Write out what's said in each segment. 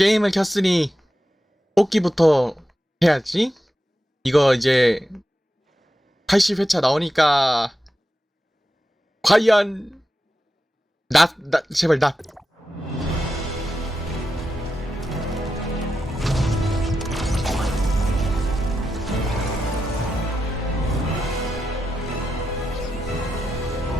게임을 켰으니 뽑기부터 해야지. 이거 이제 80회차 나오니까 과연 나, 나 제발 나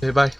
제발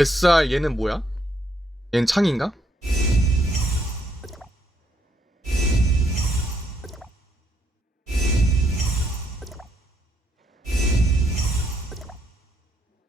SR 얘는 뭐야? 얘는 창인가?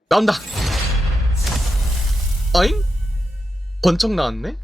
나온다! 어잉? 번쩍 나왔네?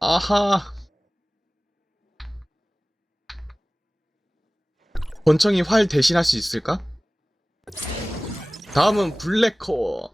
아하. 권총이 활 대신할 수 있을까? 다음은 블랙코어.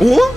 오?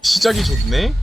시작이 좋네?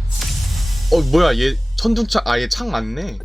어, 뭐야, 얘, 천둥창, 아, 얘 창 맞네.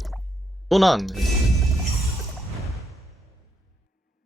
또 나왔네.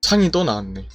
창이 또 나왔네.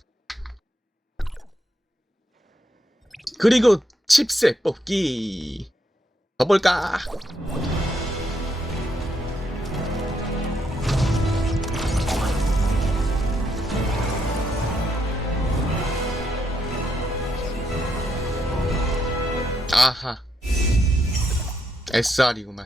그리고 칩셋 뽑기. 가볼까? 아하. SR이구만.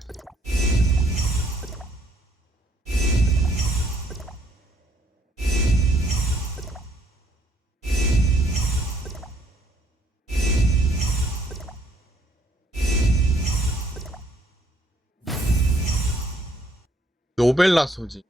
노벨라 소지.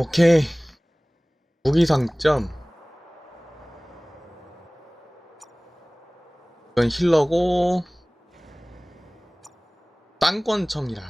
오케이. 무기 상점. 이건 힐러고 땅권청이라.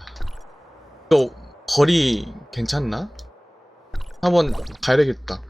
또 거리 괜찮나? 한번 가야 되겠다.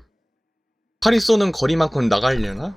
팔이 쏘는 거리만큼 나가려나?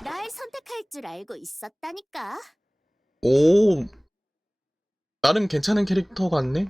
날 선택할 줄 알고 있었다니까. 오, 나름 괜찮은 캐릭터 같네.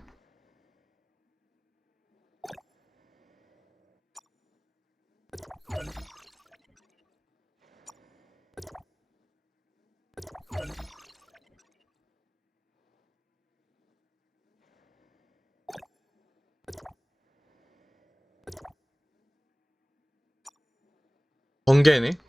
번개네.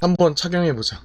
한번 착용해보자.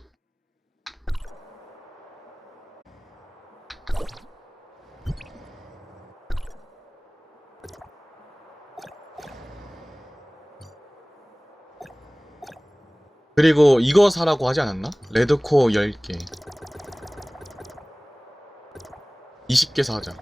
그리고 이거 사라고 하지 않았나? 레드코어 10개. 20개 사자.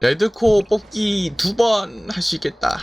레드코어 뽑기 두 번 할 수 있겠다.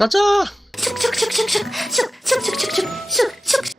가자! 슉슉슉슉슉슉슉슉슉슉슉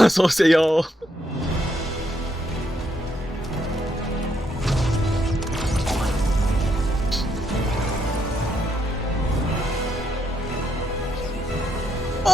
어서 오세요. 어!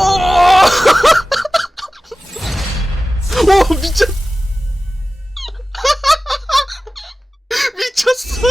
오 미쳤 미쳤어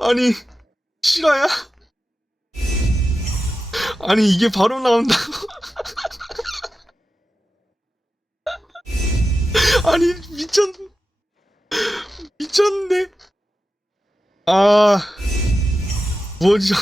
아니 실화야? 아니 이게 바로 나온다고? 아니 미쳤 미쳤네. 아 뭐죠?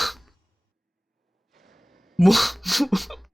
뭐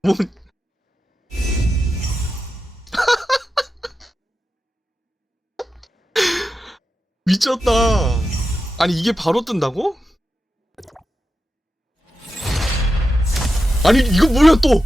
뭐. 뭐. 미쳤다. 아니 이게 바로 뜬다고? 아니, 이거 뭐야, 또!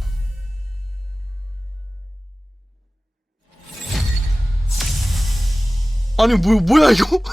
아니, 뭐, 뭐야, 이거?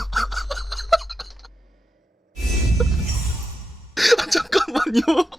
아, 잠깐만요.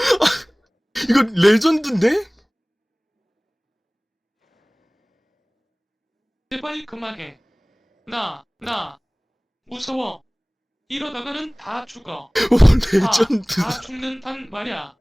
아, 이거 레전드인데? 제발 그만해. 나, 나, 무서워. 이러다가는 다 죽어. 오, 다, 레전드 다. 다 죽는단 말이야.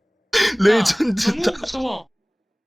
나 레전드다. 너무 무서워.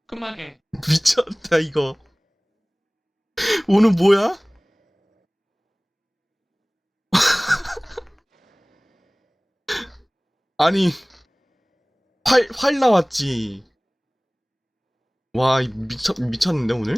그만해. 미쳤다, 이거. 오늘 뭐야? 아니, 활, 활 나왔지. 와, 이 미쳤, 미쳤는데, 오늘?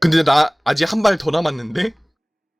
근데 나 아직 한 발 더 남았는데?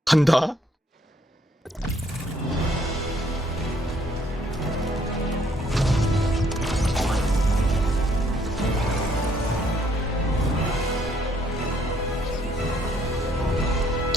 간다?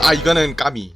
아, 이거는 까미.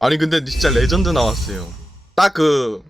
아니, 근데 진짜 레전드 나왔어요. 딱 그,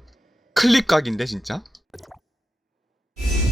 클립 각인데, 진짜?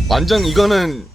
완전 이거는,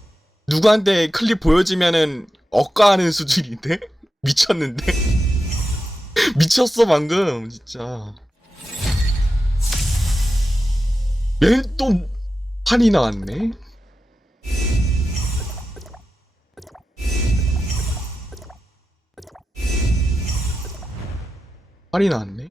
누구한테 클립 보여지면은, 억까하는 수준인데? 미쳤는데? 미쳤어, 방금, 진짜. 얘는 또, 판이 나왔네? 판이 나왔네?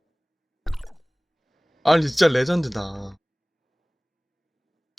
아니 진짜 레전드다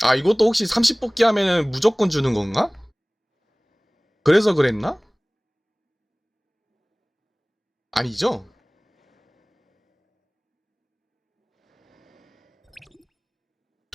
아 이것도 혹시 30 뽑기 하면은 무조건 주는 건가? 그래서 그랬나? 아니죠?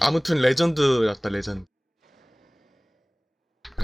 아무튼 레전드였다 레전드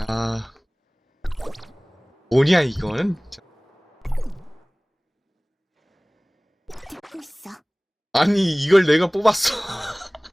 아 뭐냐 이거는 있어. 아니 이걸 내가 뽑았어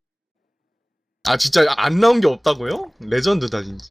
아 진짜 안 나온 게 없다고요? 레전드다 진짜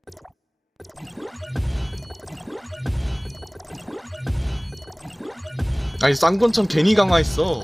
아니 쌍권천 괜히 강화했어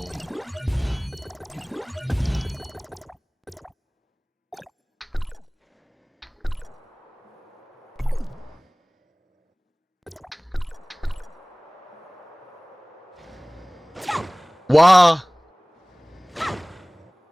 와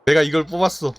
내가 이걸 뽑았어.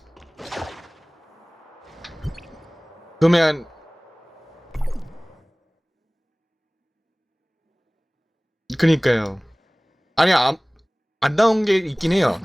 그러면 그니까요. 아니 안, 안 나온 게 있긴 해요.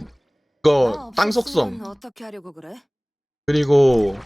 이거 땅 속성 어떻게 하려고 그래? 그리고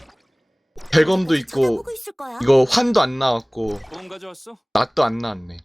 대검도 있고 쳐다보고 있을 거야. 이거 환도 안 나왔고 보험 가져왔어? 낫도 안 나왔네.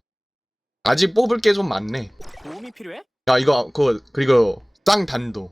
아직 뽑을 게 좀 많네. 도움이 필요해? 야 이거 그 그리고 쌍 단도.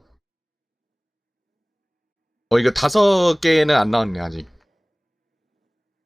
어 이거 다섯 개는 안 나왔네 아직.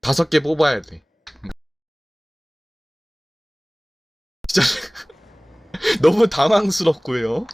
다섯 개 뽑아야 돼. 진짜 너무 당황스럽고요.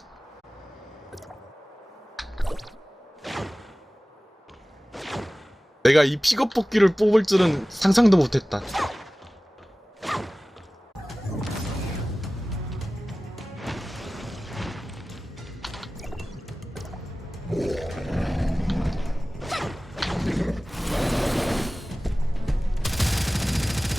내가 이 픽업 뽑기를 뽑을 줄은 상상도 못했다.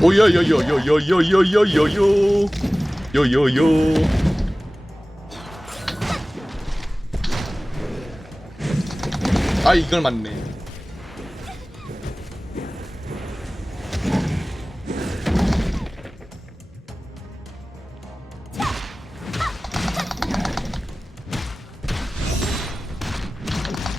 오요요요요요요요요요요 요요요 아 이걸 맞네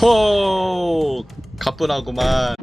호 가뿐하구만.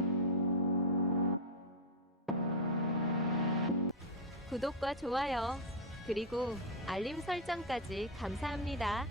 구독과 좋아요, 그리고 알림 설정까지 감사합니다.